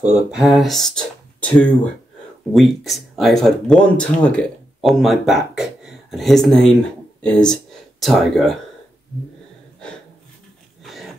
For the past two weeks, I have had one target on my back, and his name is Tygar.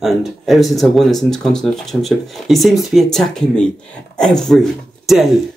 And ever since I won this Intercontinental Championship, he seems to be attacking me every day.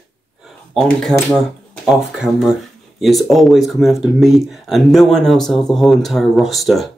On camera, off camera, he is always coming after me and no one else out of the whole entire roster.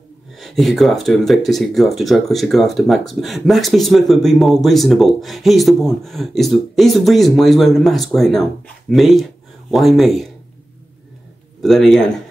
He could go after Invictus, he could go after Dracula, he could go after Max. Max B. Smith would be more reasonable. He's the one, he's the, he's the reason why he's wearing a mask right now. Me? Why me? But then again,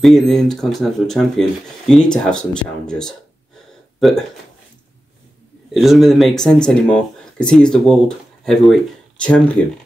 being the Intercontinental Champion, you need to have some challenges. But it doesn't really make sense anymore because he is the World Heavyweight Champion.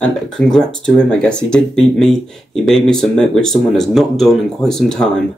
And congrats to him, I guess. He did beat me. He made me submit, which someone has not done in quite some time.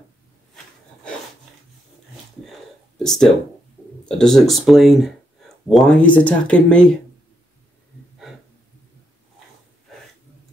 But still, that doesn't explain why he's attacking me.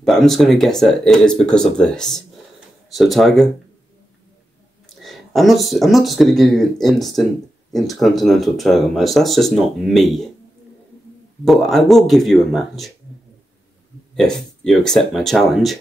But I'm just going to guess that it is because of this. So, Tygar, I'm not. I'm not just going to give you an instant intercontinental title match. That's just not me. But I will give you a match if you accept my challenge.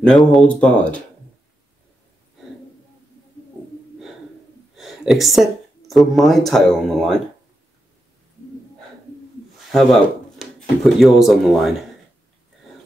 No holds barred. Except for my title on the line. How about you put yours on the line?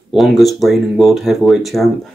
Longest reigning world heavyweight champ,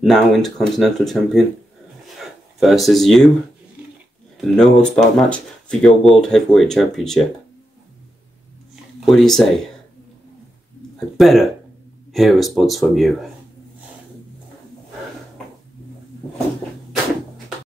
now intercontinental champion, versus you, no holds barred match for your world heavyweight championship. What do you say? I better hear a response from you.